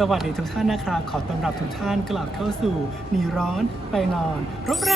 สวัสดีทุกท่านนะครับ ขอต้อนรับทุกท่านกลับเข้าสู่หนีร้อนไปนอนโรงแร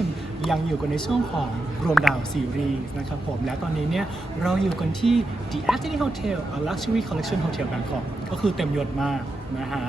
มยังอยู่กันในช่วงของรวมดาวซีรีส์นะครับผม และตอนนี้เนี่ย เราอยู่กันที่ The Atini Hotel a Luxury Collection Hotel Bangkok ก็คือเต็มยศมากนะฮะ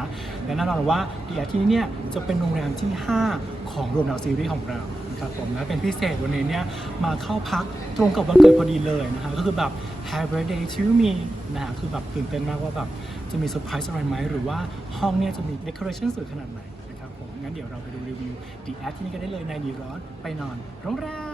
และแน่นอนว่า The Atini เนี่ยจะเป็นโรงแรมที่ 5 ของรวมดาวซีรีส์ของเรานะครับผมและเป็นพิเศษวันนี้เนี่ยมาเข้าพักตรงกับวันเกิดพอดีเลยนะฮะก็คือแบบ Happy Birthday to me นะฮะคือแบบตื่นเต้นมากว่าแบบจะมีเซอร์ไพรส์อะไรไหมหรือว่าห้องเนี่ยจะมีเดคอเรชั่นสวยขนาดไหนนะครับผมงั้นเดี๋ยวเราไปดูรีวิว The At ที่นี่กันได้เลยในดีร้อนไปนอนโรงแรม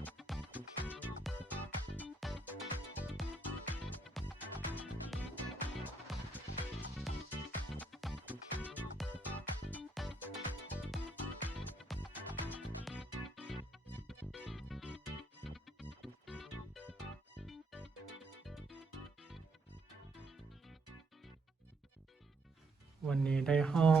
วันนี้ได้ห้อง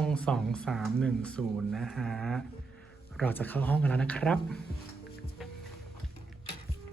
2310 นะฮะ เราจะเข้าห้องกันแล้วนะครับ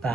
ไป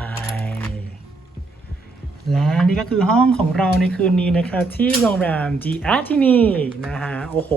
และนี่ก็คือห้องของเราในคืนนี้นะครับที่โรงแรม The a t i n i นะฮะ โอ้โห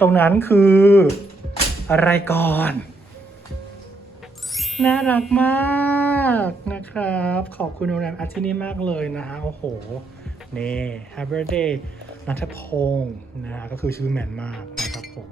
ตรงนั้นคืออะไรก่อน น่ารักมากนะครับ ขอบคุณโรงแรมอาร์ตินี่มากเลยนะฮะ โอ้โห นี่ Happy Birthday นัทพงศ์นะฮะก็คือชื่อแมนมากนะครับผม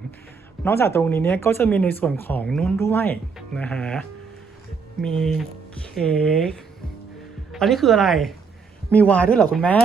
นอกจากตรงนี้เนี่ยก็จะมีในส่วนของนุ่นด้วยนะฮะมีเค้กอันนี้คืออะไรมีวน์ด้วยเหรอคุณแม่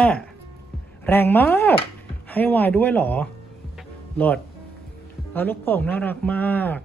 แรงมาก ให้วน์ด้วยเหรอหลดแล้วลูกโป่งน่ารักมาก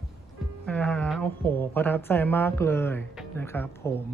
นะฮะโอ้โหประทับใจมากเลยนะครับผม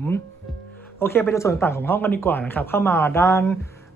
โอเคไปดูส่วนต่างของห้องกันดีกว่านะครับ เข้ามาด้าน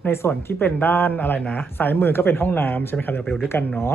ในส่วนที่เป็นด้านอะไรนะซ้ายมือก็เป็นห้องน้ำใช่ไหมครับเดี๋ยวไปดูด้วยกันเนาะ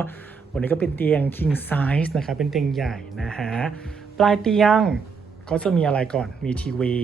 วันนี้ก็เป็นเตียง king size นะครับเป็นเตียงใหญ่นะฮะปลายเตียงก็จะมีอะไรก่อนมีทีวี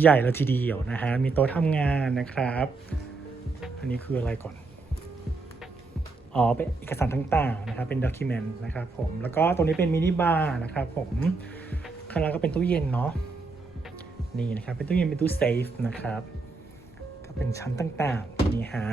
ใหญ่เลยทีเดียวนะฮะมีโต๊ะทำงานนะครับ อันนี้คืออะไรก่อนอ๋อเป็นเอกสารต่างๆนะครับเป็นด็อกิเมนต์นะครับผมแล้วก็ตรงนี้เป็นมินิบาร์นะครับผมข้างล่างก็เป็นตู้เย็นเนาะนี่นะครับเป็นตู้เย็นเป็นตู้เซฟนะครับ เป็นชั้นต่างๆ นี่ฮะ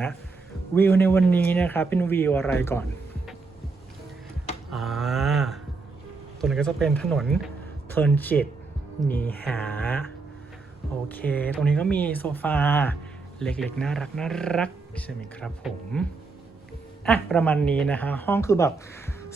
วิวในวันนี้นะครับ เป็นวิวอะไรก่อน อ่าตรงนี้ก็จะเป็นถนนเพลินจิตนี่ฮะโอเค ตรงนี้ก็มีโซฟาเล็กๆ น่ารักน่ารักใช่ไหมครับผมอะประมาณนี้นะฮะ ห้องคือแบบ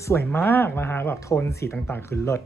สวยมากนะฮะ แบบโทนสีต่างๆ คือเลิศ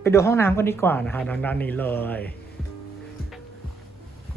ไปดูห้องน้ำกันดีกว่านะฮะทางด้านนี้เลย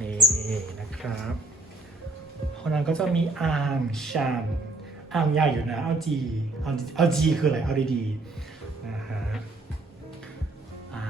นี่นะครับห้องน้ำก็จะมีอ่างชามอ่างใหญ่อยู่นะเอาจีเอาเอาจีคืออะไรเอาดีๆนะฮะอ่า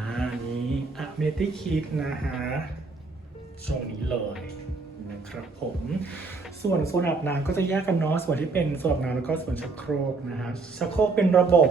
นี้อะเมติคิดนะฮะตรงนี้เลยนะครับผมส่วนโซนอาบน้ำก็จะแยกกันเนาะส่วนที่เป็นโซนอาบน้ำแล้วก็ส่วนชักโครกนะฮะชักโครกเป็นระบบ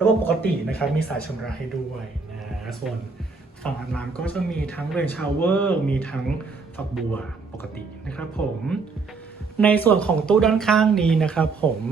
ระบบปกตินะครับมีสายชำระให้ด้วยนะส่วน ฝั่งอาบน้ำก็จะมีทั้งเรนชาวเวอร์มีทั้งฝักบัวปกตินะครับผม ในส่วนของตู้ด้านข้างนี้นะครับผม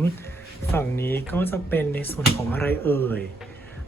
ฝั่งนี้ก็จะเป็นในส่วนของอะไรเอ่ย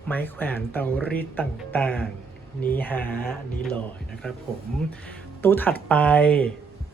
ไม้แขวนเตารีดต่างๆ นี่ฮะนี่เลยนะครับผม ตู้ถัดไป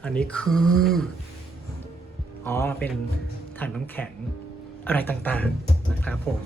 อันนี้คือ อ๋อ เป็นถังน้ำแข็งอะไรต่างๆ นะครับผม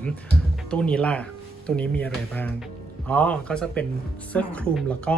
ตู้นี้ล่ะ ตู้นี้มีอะไรบ้าง อ๋อ ก็จะเป็นเสื้อคลุมแล้วก็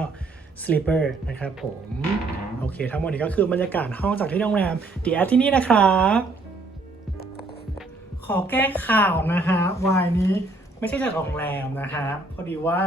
สลีปเปอร์นะครับผม โอเค ทั้งหมดนี้ก็คือบรรยากาศห้องจากที่โรงแรมดีแอที่นี่นะครับ ขอแก้ข่าวนะฮะวายนี้ไม่ใช่จากโรงแรมนะฮะ พอดีว่า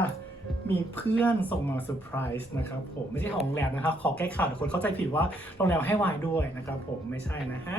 มีเพื่อนส่งมาเซอร์ไพรส์นะครับผม ไม่ใช่ของโรงแรมนะครับ ขอแก้ข่าวเดี๋ยวคนเข้าใจผิดว่าโรงแรมให้วายด้วยนะครับผมไม่ใช่นะฮะ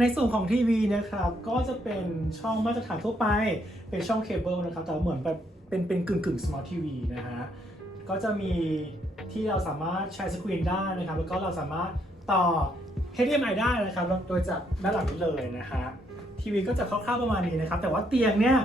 ในส่วนของทีวีนะครับ ก็จะเป็นช่องมาตรฐานทั่วไป เป็นช่องเคเบิลนะครับ แต่เหมือนแบบเป็นเป็นกึ่งกึ่งสมาร์ททีวีนะฮะ ก็จะมีที่เราสามารถแชร์สกรีนได้นะครับ แล้วก็เราสามารถต่อ HDMI ได้นะครับ โดยจากด้านหลังนี้เลยนะฮะ ทีวีก็จะคร่าวๆประมาณนี้นะครับ แต่ว่าเตียงเนี่ย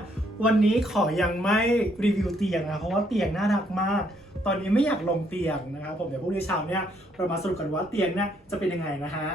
วันนี้ขอยังไม่รีวิวเตียงนะเพราะว่าเตียงน่ารักมาก ตอนนี้ไม่อยากลงเตียงนะครับผมเดี๋ยวพรุ่งนี้เช้าเนี่ยเรามาสรุปกันว่าเตียงเนี่ยจะเป็นยังไงนะฮะ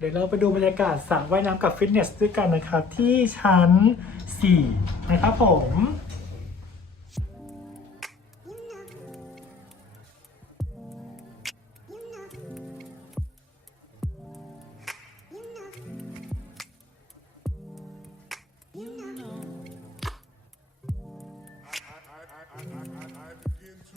เดี๋ยวเราไปดูบรรยากาศสระว่ายน้ำกับฟิตเนสด้วยกันนะครับ ที่ชั้น 4 นะครับผม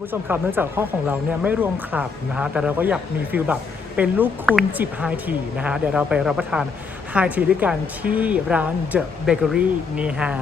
คุณผู้ชมครับเนื่องจากห้องของเราเนี่ยไม่รวมคลับนะฮะแต่เราก็อยากมีฟิลแบบเป็นลูกคุณจิบไฮทีนะฮะเดี๋ยวเราไปรับประทานไฮทีด้วยกันที่ร้าน The Bakery นี่ฮะ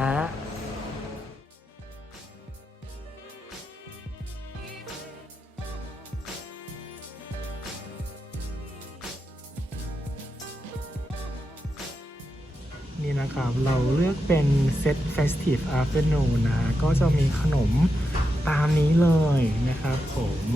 นี่นะครับเราเลือกเป็นเซต Festive Afternoon นะฮะก็จะมีขนม ตามนี้เลยนะครับผม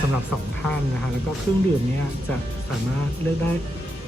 สำหรับสองท่านนะฮะแล้วก็เครื่องดื่มเนี่ยจะสามารถเลือกได้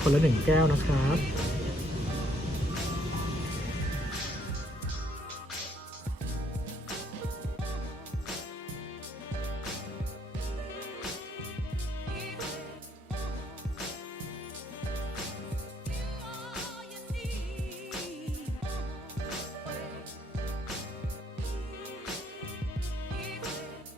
คนละหนึ่งแก้วนะครับ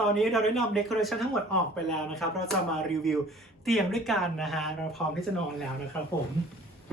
ตอนนี้เราได้นำเดคอเรชันทั้งหมดออกไปแล้วนะครับ เราจะมารีวิวเตียงด้วยกันนะฮะ เราพร้อมที่จะนอนแล้วนะครับผม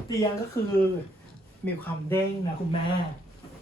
เตียงก็คือมีความเด้งนะคุณแม่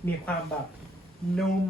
มีความแบบนุ่ม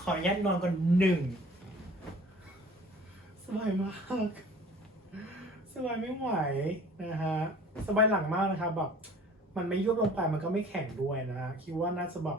ขออนุญาตนอนก่อนหนึ่ง สบายมาก สบายไม่ไหวนะฮะ สบายหลังมากนะครับแบบมันไม่ยุบลงไปมันก็ไม่แข็งด้วยนะฮะ คิดว่าน่าจะแบบ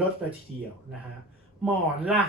ลดเลยทีเดียวนะฮะ หมอนล่ะ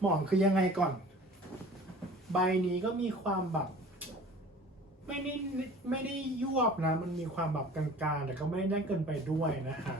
หมอนคือยังไงก่อน ใบนี้ก็มีความแบบไม่ได้ไม่ได้ยวบนะ มันมีความแบบกลางๆ แต่ก็ไม่ได้แน่นเกินไปด้วยนะฮะ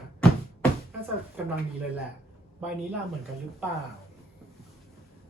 น่าจะกำลังดีเลยแหละ ใบนี้ล่ะเหมือนกันหรือเปล่า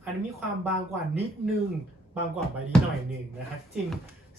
อันนี้มีความบางกว่านิดนึง บางกว่าใบนี้หน่อยหนึ่งนะฮะจริง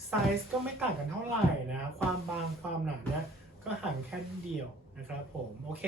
ไซส์ก็ไม่ต่างกันเท่าไหร่นะ ความบางความหนาเนี่ยก็ห่างแค่เดียวนะครับผมโอเค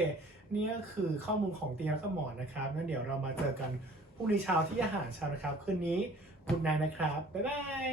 นี่ก็คือข้อมูลของเตียงและหมอนนะครับงั้นเดี๋ยวเรามาเจอกันพรุ่งนี้เช้าที่อาหารเช้านะครับคืนนี้ คุณนายนะครับ บ๊ายบาย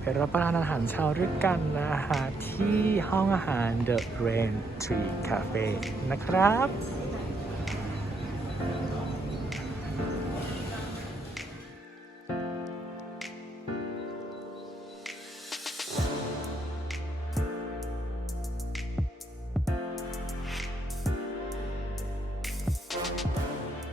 ไปรับประทานอาหารเช้าด้วยกันนะฮะที่ห้องอาหาร The Rain Tree Cafe นะครับ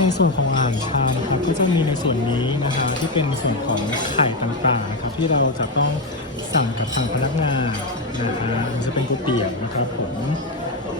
ในส่วนของอาหารเช้านะครับก็จะมีในส่วนนี้นะคะที่เป็นส่วนของไข่ต่างๆครับที่เราจะต้องสั่งกับทางพนักงานนะคะมันจะเป็นก๋วยเตี๋ยวนะครับผม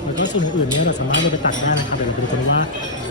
แล้วก็ส่วนอื่นๆเนี่ยเราสามารถเอาไปตักได้นะครับเดี๋ยวเราไปดูกันว่า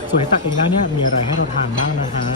ส่วนที่ตักเองได้เนี่ยมีอะไรให้เราทานบ้างนะฮะ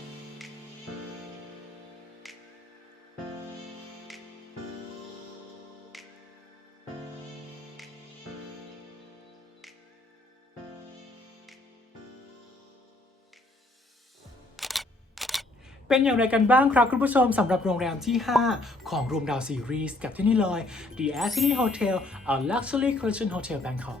เป็นอย่างไรกันบ้างครับคุณผู้ชมสำหรับโรงแรมที่ 5 ของรวมดาวซีรีส์กับที่นี่เลย The Ascini Hotel a Luxury Collection Hotel Bangkok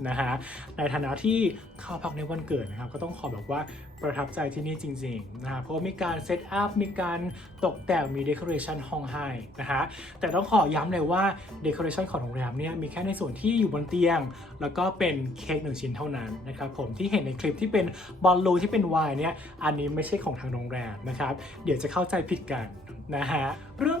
นะฮะในฐานะที่เข้าพักในวันเกิดนะครับ ก็ต้องขอบอกว่าประทับใจที่นี่จริงๆนะฮะเพราะว่ามีการเซตอัพมีการตกแต่งมีเดคอเรชันห้องให้นะฮะแต่ต้องขอย้ำเลยว่าเดคอเรชันของโรงแรมเนี่ยมีแค่ในส่วนที่อยู่บนเตียง แล้วก็เป็นเค้กหนึ่งชิ้นเท่านั้นนะครับผมที่เห็นในคลิปที่เป็นบอลลูนที่เป็นวน์เนี่ยอันนี้ไม่ใช่ของทางโรงแรมนะครับเดี๋ยวจะเข้าใจผิดกันนะฮะเรื่อง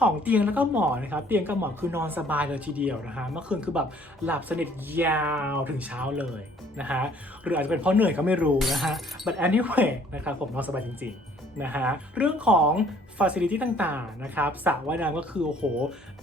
ของเตียงแล้วก็หมอนนะครับเตียงกับหมอนคือนอนสบายเลยทีเดียวนะฮะเมื่อคืนคือแบบหลับสนิทยาวถึงเช้าเลยนะฮะหรืออาจจะเป็นเพราะเหนื่อยก็ไม่รู้นะฮะ but anyway นะครับผมนอนสบายจริงๆนะฮะเรื่องของ facility ต่างๆนะครับสระว่ายน้ำก็คือโอ้โห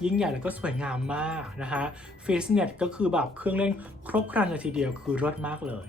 ยิ่งใหญ่แล้วก็สวยงามมากนะฮะ Fitness ก็คือแบบเครื่องเล่นครบครันเลยทีเดียวคือรสมากเลย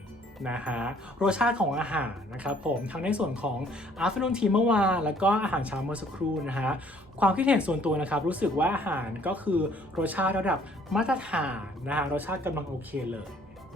นะฮะรสชาติของอาหารนะครับผมทั้งในส่วนของ afternoon tea เมื่อวานแล้วก็อาหารเช้าเมื่อสักครู่นะฮะความคิดเห็นส่วนตัวนะครับ รู้สึกว่าอาหารก็คือรสชาติระดับมาตรฐานนะฮะรสชาติกำลังโอเคเลย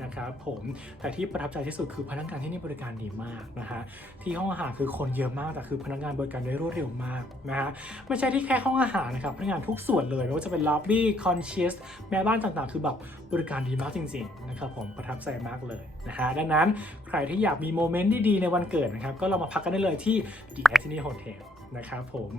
นะครับผมแต่ที่ประทับใจที่สุดคือพนักงานที่นี่บริการดีมากนะฮะที่ห้องอาหารคือคนเยอะมากแต่คือพนักงานบริการได้รวดเร็วมากนะฮะไม่ใช่ที่แค่ห้องอาหารนะครับพนักงานทุกส่วนเลยไม่ว่าจะเป็นล็อบบี้คอนเชียสแม่บ้านต่างๆ คือแบบบริการดีมากจริงๆนะครับผมประทับใจมากเลยนะฮะดังนั้นใครที่อยากมีโมเมนต์ดีๆในวันเกิดนะครับก็ลองมาพักกันได้เลยที่ The a t t i n y Hotel นะครับผม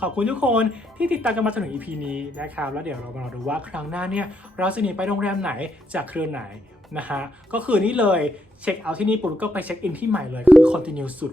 ขอบคุณทุกคนที่ติดตามกันมาจนถึง EP นี้นะครับแล้วเดี๋ยวเรามาดูว่าครั้งหน้าเนี่ยเราจะหนีไปโรงแรมไหนจากเครือไหน นะฮะก็คือนี่เลยเช็คเอาท์ที่นี่ปุ๊บก็ไปเช็คอินที่ใหม่เลยคือ continue สุด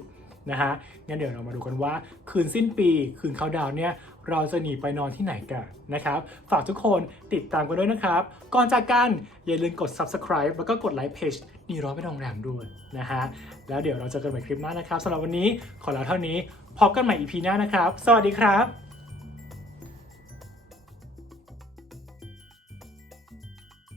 นะฮะงั้นเดี๋ยวเรามาดูกันว่าคืนสิ้นปีคืนเขาดาวน์เนี่ยเราจะหนีไปนอนที่ไหนกันนะครับ ฝากทุกคนติดตามกันด้วยนะครับ ก่อนจากกันอย่าลืมกด subscribe แล้วก็กดไลค์เพจนี่ร้อนไปโรงแรมด้วยนะฮะแล้วเดี๋ยวเราเจอกันใหม่คลิปหน้านะครับสำหรับวันนี้ขอลาเท่านี้พบกันใหม่ EP หน้านะครับ สวัสดีครับ